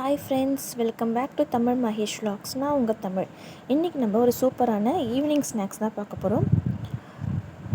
Hi friends welcome back to Tamil Mahesh vlogs நான் உங்கள் தமிழ். இன்றைக்கி நம்ம ஒரு சூப்பரான ஈவினிங் ஸ்நாக்ஸ் தான் பார்க்க போகிறோம்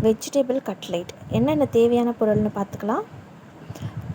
வெஜிடபிள் கட்லைட் என்னென்ன தேவையான பொருள்னு பார்த்துக்கலாம்.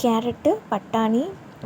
கேரட்டு பட்டாணி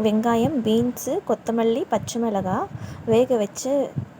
வெங்காயம் பீன்ஸு கொத்தமல்லி பச்சை மிளகாய் வேக வச்சு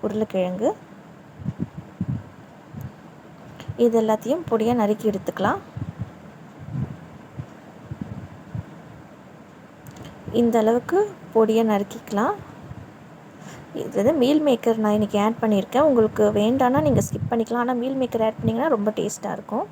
உருளைக்கிழங்கு. இது எல்லாத்தையும் பொடியாக நறுக்கி எடுத்துக்கலாம். இந்த அளவுக்கு பொடியை நறுக்கிக்கலாம். இது வந்து மீல் மேக்கர் நான் இன்றைக்கி ஆட் பண்ணியிருக்கேன். உங்களுக்கு வேண்டான்னா நீங்கள் ஸ்கிப் பண்ணிக்கலாம். ஆனால் மீல் மேக்கர் ஆட் பண்ணிங்கன்னா ரொம்ப டேஸ்ட்டாக இருக்கும்.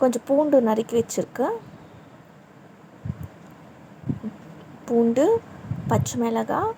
கொஞ்சம் பூண்டு நறுக்கி வச்சுருக்கேன். பூண்டு பச்சை மிளகாய்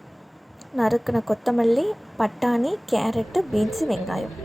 நறுக்கின கொத்தமல்லி பட்டாணி கேரட்டு பீன்ஸு வெங்காயம்.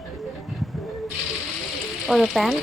ஒரு பேன்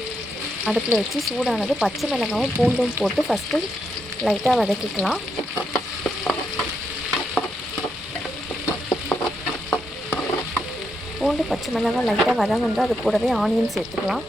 அடுப்பில் வச்சு சூடானது பச்சை மிளகாவும் பூண்டும் போட்டு ஃபஸ்ட்டு லைட்டாக வதக்கிக்கலாம். பூண்டு பச்சை மிளகாய் லைட்டாக வதங்க அது கூடவே ஆனியன் சேர்த்துக்கலாம்.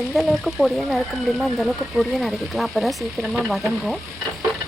எந்த அளவுக்கு பொடியாக நறுக்க முடியுமோ அந்த அளவுக்கு பொடியாக நறுக்கிக்கலாம். அப்போ தான் சீக்கிரமாக வதங்கும்.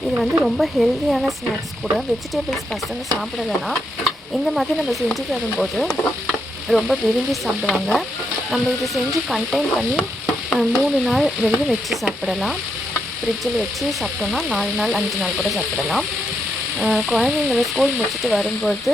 இது வந்து ரொம்ப ஹெல்த்தியான ஸ்நாக்ஸ் கூட. வெஜிடபிள்ஸ் பசங்க சாப்பிடலைன்னா இந்த மாதிரி நம்ம செஞ்சு தரும்போது ரொம்ப விரும்பி சாப்பிடுவாங்க. நம்ம இதை செஞ்சு கண்டெயின் பண்ணி மூணு நாள் வெளியே வச்சு சாப்பிடலாம். ஃப்ரிட்ஜில் வச்சு சாப்பிட்டோன்னா நாலு நாள் அஞ்சு நாள் கூட சாப்பிடலாம். குழந்தைங்கள ஸ்கூல் முடிச்சுட்டு வரும்போது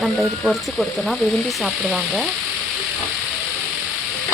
நம்ம இது பொறிச்சு கொடுத்தோன்னா விரும்பி சாப்பிடுவாங்க.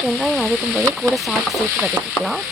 வெங்காயம் வதக்கும்போது கூட சாப்பிட்டு சேர்த்து வதக்கிக்கலாம்.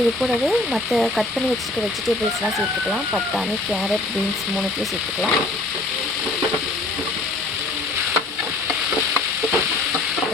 இது கூடவே மற்ற கட் பண்ணி வச்சுருக்க வெஜிடபிள்ஸ்லாம் சேர்த்துக்கலாம். பட்டாணி கேரட் பீன்ஸ் மூணுத்தையும் சேர்த்துக்கலாம்.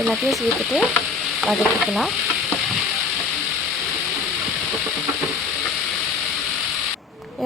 எல்லாத்தையும் சேர்த்துட்டு வதக்கிக்கலாம்.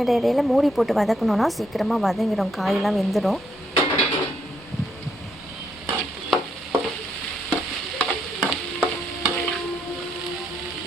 இடையிடையில மூடி போட்டு வதக்கணுன்னா சீக்கிரமாக வதங்கிடும். காயெல்லாம் வெந்துடும்.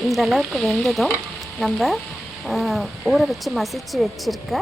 இந்த அளவுக்கு வெந்ததும் நம்ம ஊற வச்சு மசிச்சு வச்சுருக்க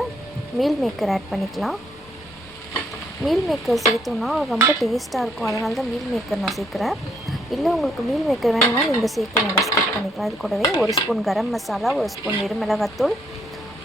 மீல் மேக்கர் ஆட் பண்ணிக்கலாம். மீல் மேக்கர் சேர்த்தோன்னா ரொம்ப டேஸ்ட்டாக இருக்கும். அதனால தான் மீல் மேக்கர் நான் சேர்க்குறேன். இல்லை உங்களுக்கு மீல் மேக்கர் வேணும்னா நீங்கள் சேர்க்க நீங்கள் ஸ்கிப் பண்ணிக்கலாம். இது கூடவே ஒரு ஸ்பூன் கரம் மசாலா ஒரு ஸ்பூன் மிளகாத்தூள்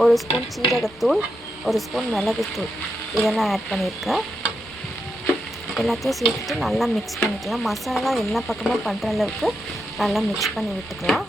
ஒரு ஸ்பூன் சீரகத்தூள் ஒரு ஸ்பூன் மிளகுத்தூள். இதெல்லாம் ஆட் பண்ணியிருக்கேன். எல்லாத்தையும் சேர்த்துட்டு நல்லா மிக்ஸ் பண்ணிக்கலாம். மசாலா எல்லா பக்கமும் பண்ணுற அளவுக்கு நல்லா மிக்ஸ் பண்ணி விட்டுக்கலாம்.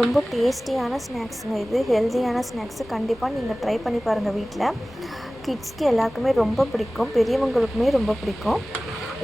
ரொம்ப டேஸ்டியான ஸ்நாக்ஸுங்க இது. ஹெல்த்தியான ஸ்நாக்ஸு. கண்டிப்பாக நீங்கள் ட்ரை பண்ணி பாருங்கள் வீட்டில் கிட்ஸ்க்கு எல்லாருக்குமே ரொம்ப பிடிக்கும். பெரியவங்களுக்குமே ரொம்ப பிடிக்கும்.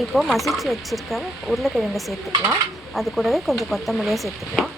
இப்போது மசிச்சு வச்சுருக்க உருளைக்கிழங்கை சேர்த்துக்கலாம். அது கூடவே கொஞ்சம் கொத்தமல்லியாக சேர்த்துக்கலாம்.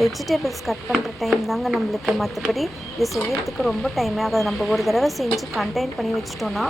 வெஜிடபிள்ஸ் கட் பண்ணுற டைம் தாங்க நம்மளுக்கு மற்றபடி இது செய்யறதுக்கு ரொம்ப டைம் ஆகாது. நம்ம ஒரு தடவை செஞ்சு கண்டெயின் பண்ணி வச்சிட்டோன்னா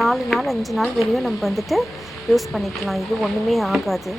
நாலு நாள் அஞ்சு நாள் வரையும் நம்ம வந்துட்டு யூஸ் பண்ணிக்கலாம். இது ஒன்றுமே ஆகாது.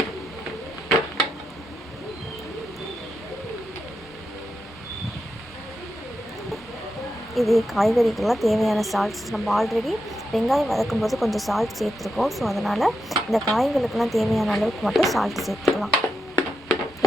இது காய்கறிக்கெல்லாம் தேவையான சால்ட்ஸ் நம்ம ஆல்ரெடி வெங்காயம் வதக்கும் போது கொஞ்சம் சால்ட் சேர்த்துருக்கோம். ஸோ அதனால் இந்த காய்களுக்கெல்லாம் தேவையான அளவுக்கு மட்டும் சால்ட் சேர்த்துக்கலாம்.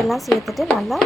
எல்லாம் சேர்த்துட்டு நல்லா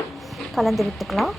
கலந்து விட்டுக்கலாம்.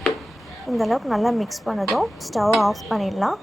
இந்த அளவுக்கு நல்லா மிக்ஸ் பண்ணதும் ஸ்டவ் ஆஃப் பண்ணிடலாம்.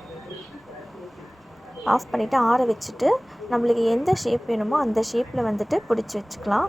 ஆஃப் பண்ணிவிட்டு ஆற வச்சுட்டு நம்மளுக்கு எந்த ஷேப் வேணுமோ அந்த ஷேப்பில் வந்துட்டு பிடிச்சி வச்சுக்கலாம்.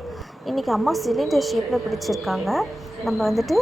இன்றைக்கி அம்மா சிலிண்டர் ஷேப்பில் பிடிச்சிருக்காங்க. நம்ம வந்துட்டு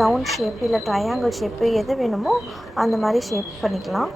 ரவுண்ட் ஷேப் இல்லை ட்ரையாங்கிள் ஷேப்பு எது வேணுமோ அந்த மாதிரி ஷேப் பண்ணிக்கலாம்.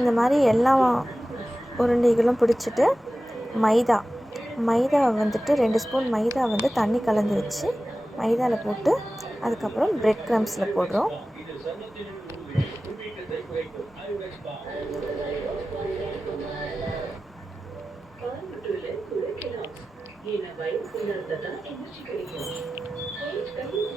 இந்த மாதிரி எல்லா உருண்டைகளும் பிடிச்சிட்டு மைதா மைதா வந்துட்டு ரெண்டு ஸ்பூன் மைதா வந்து தண்ணி கலந்து வச்சு மைதாவில் போட்டு அதுக்கப்புறம் பிரெட் க்ரம்ஸில் போடுறோம்.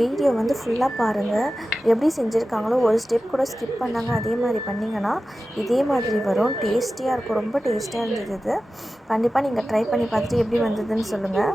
வீடியோ வந்து ஃபுல்லாக பாருங்கள் எப்படி செஞ்சுருக்காங்களோ ஒரு ஸ்டெப் கூட ஸ்கிப் பண்ணாங்க. அதே மாதிரி பண்ணிங்கன்னா இதே மாதிரி வரும். டேஸ்டியாக இருக்கும். ரொம்ப டேஸ்டியாக இருந்தது இது. கண்டிப்பாக நீங்கள் ட்ரை பண்ணி பார்த்துட்டு எப்படி வந்ததுன்னு சொல்லுங்கள்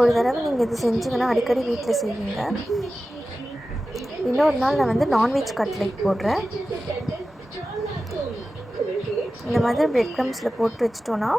ஒரு தடவை நீங்கள் இது செஞ்சிங்கன்னா அடிக்கடி வீட்டில் செய்வீங்க. இன்னொரு நாள் நான் வந்து நான்வெஜ் கட்லெட் போடுறேன். இந்த மாதிரி பிரெட் க்ரம்ஸில் போட்டு வச்சிட்டோன்னா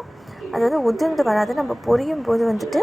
அது வந்து உதிர்ந்து வராது. நம்ம பொரியும் போது வந்துட்டு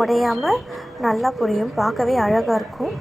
உடையாமல் நல்லா பொரியும். பார்க்கவே அழகாக இருக்கும்.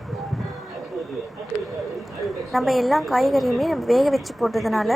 நம்ம எல்லா காய்கறியுமே நம்ம வேக வச்சு போட்டதுனால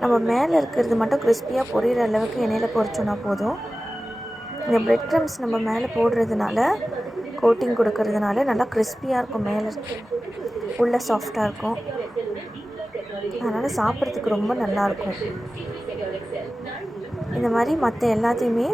நம்ம மேலே இருக்கிறது மட்டும் கிறிஸ்பியாக பொரியிற அளவுக்கு எண்ணெயில் பொரிச்சோன்னா போதும். இந்த பிரெட் க்ரம்ஸ் நம்ம மேலே போடுறதுனால கோட்டிங் கொடுக்கறதுனால நல்லா கிறிஸ்பியாக இருக்கும். மேலே உள்ளே சாஃப்டாக இருக்கும். அதனால் சாப்பிட்றதுக்கு ரொம்ப நல்லாயிருக்கும் இந்த மாதிரி மற்ற எல்லாத்தையுமே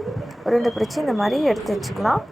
உருண்டை பிடிச்சி இந்த மாதிரி எடுத்து வச்சுக்கலாம்.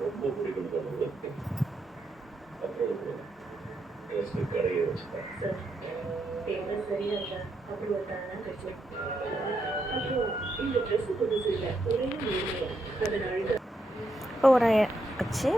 இப்போ ஒரு வச்சு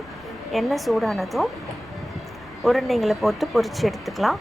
எண்ணெய் சூடானதும் உருண்டைங்களை போட்டு பொரித்து எடுத்துக்கலாம்.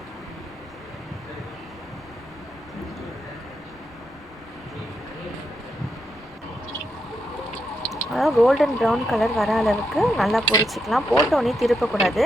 அதாவது கோல்டன் ப்ரௌன் கலர் வர அளவுக்கு நல்லா பொரிச்சிக்கலாம். போட்டோன்னே திருப்பக்கூடாது.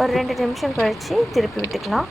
ஒரு ரெண்டு நிமிஷம் கழித்து திருப்பி விட்டுக்கலாம்.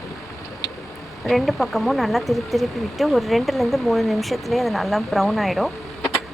ரெண்டு பக்கமும் நல்லா திருப்பி திருப்பி விட்டு ஒரு ரெண்டுலேருந்து மூணு நிமிஷத்துலேயே அது நல்லா ப்ரௌன் ஆகிடும்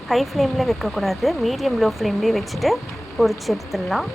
ஹை ஃப்ளேமில் வைக்கக்கூடாது. மீடியம் லோ ஃப்ளேம்லேயே வச்சுட்டு பொறிச்சு எடுத்துடலாம்.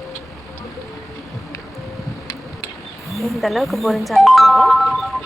இந்த அளவுக்கு போதும்.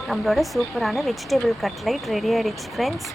நம்மளோட சூப்பரான வெஜிடபிள் கட்லைட் ரெடி ஆகிடுச்சு ஃப்ரெண்ட்ஸ்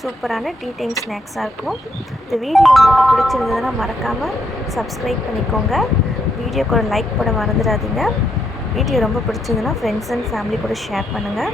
சூப்பரான டீ டைம் ஸ்நாக்ஸாக இருக்கும். இந்த வீடியோ உங்களுக்கு பிடிச்சிருந்ததுன்னா மறக்காமல் சப்ஸ்கிரைப் பண்ணிக்கோங்க. வீடியோக்கு லைக் போட மறந்துடாதீங்க. வீடியோ ரொம்ப பிடிச்சிருந்ததுன்னா ஃப்ரெண்ட்ஸ் அண்ட் ஃபேமிலி கூட ஷேர் பண்ணுங்கள்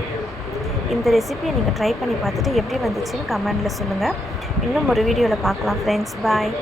இந்த ரெசிபியை நீங்கள் ட்ரை பண்ணி பார்த்துட்டு எப்படி வந்துச்சுன்னு கமெண்டில் சொல்லுங்கள் இன்னும் ஒரு வீடியோவில் பார்க்கலாம் ஃப்ரெண்ட்ஸ் பாய்